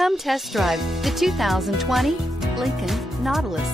Come test drive the 2020 Lincoln Nautilus.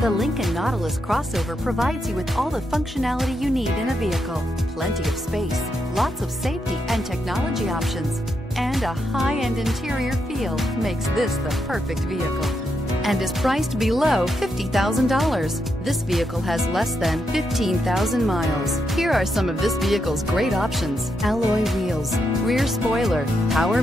The Lincoln Nautilus crossover provides you with all the functionality you need in a vehicle. Plenty of space, lots of safety and technology options, and a high-end interior feel makes this the perfect vehicle and is priced below $50,000. This vehicle has less than 15,000 miles. Here are some of this vehicle's great options. Alloy wheels, rear spoiler, power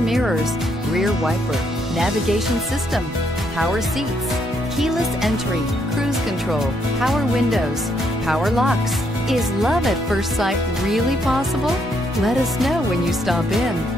mirrors, rear wiper, navigation system, power seats, keyless entry, cruise control, power windows, power locks. Is love at first sight really possible? Let us know when you stop in.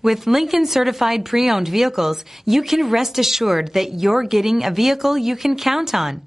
With Lincoln certified pre-owned vehicles, you can rest assured that you're getting a vehicle you can count on.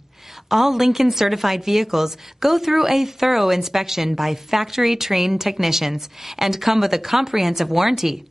All Lincoln certified vehicles go through a thorough inspection by factory trained technicians and come with a comprehensive warranty.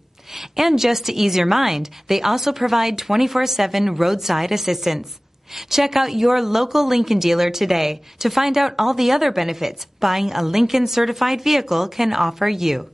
And just to ease your mind, they also provide 24-7 roadside assistance. Check out your local Lincoln dealer today to find out all the other benefits buying a Lincoln certified vehicle can offer you.